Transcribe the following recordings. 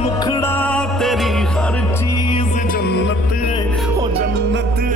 मुखड़ा, तेरी हर चीज़ जन्नत है। ओ जन्नत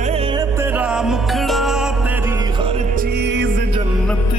तेरा मुखड़ा, तेरी हर चीज़ जन्नत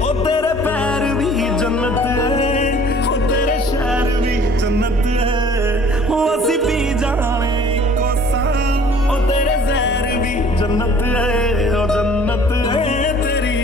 ओ तेरे पैर भी जन्नत है भी जन्नत है। ओ जाने भी जन्नत है। तेरी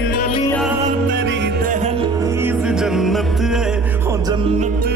जन्नत है।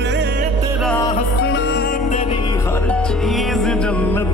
ਚੀਜ਼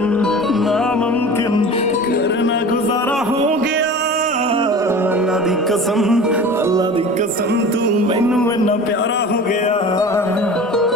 मुमकिन नामुमकिन करना गुजारा हो गया। अल्लाह दी कसम, अल्लाह दी कसम, तू मैनू इन्ना प्यारा हो गया।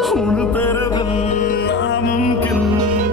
हुन तेरे बिन नामुमकिन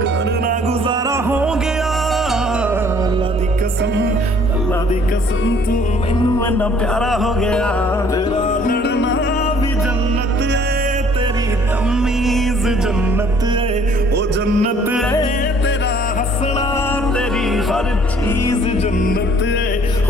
करना गुजारा हो गया। अल्लाह दी कसम, अल्लाह दी कसम, तू मैनू इन्ना प्यारा हो गया। तेरा लड़ना भी जन्नत है, तेरी तमीज जन्नत है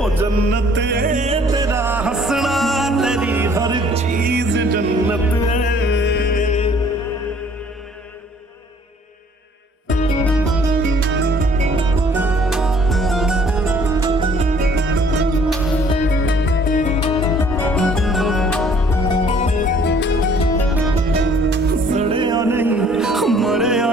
है जन्नत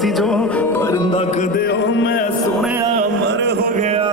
ਸੀ ਜੋ ਪਰੰਦਾ ਕਦੇ ਉਹ ਮੈਂ ਸੁਣਿਆ ਮਰ ਹੋ ਗਿਆ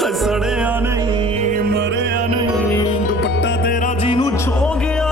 ਹਾਏ ਸੜਿਆ ਨਹੀਂ ਮਰਿਆ ਨਹੀਂ ਦੁਪੱਟਾ ਤੇਰਾ ਜਿਹਨੂੰ ਛੋ ਗਿਆ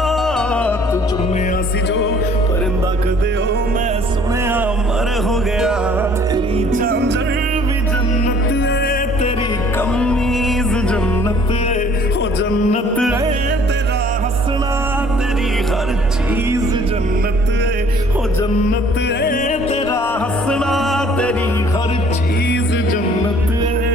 ਤੂੰ ਚੁੰਮਿਆ ਸੀ ਜੋ ਪਰੰਦਾ ਕਦੇ ਉਹ ਮੈਂ ਸੁਣਿਆ ਮਰ ਹੋ ਗਿਆ ਤੇਰੀ ਚਾਂਜਰ ਵੀ ਜੰਨਤ ਏ ਤੇਰੀ ਕਮੀਜ਼ ਜੰਨਤ ਏ ਹੋ ਜੰਨਤ ਏ ਤੇਰਾ ਹੱਸਣਾ ਤੇਰੀ ਹਰ ਚੀਜ਼ ਜੰਨਤ ਏ ਹੋ ਜੰਨਤ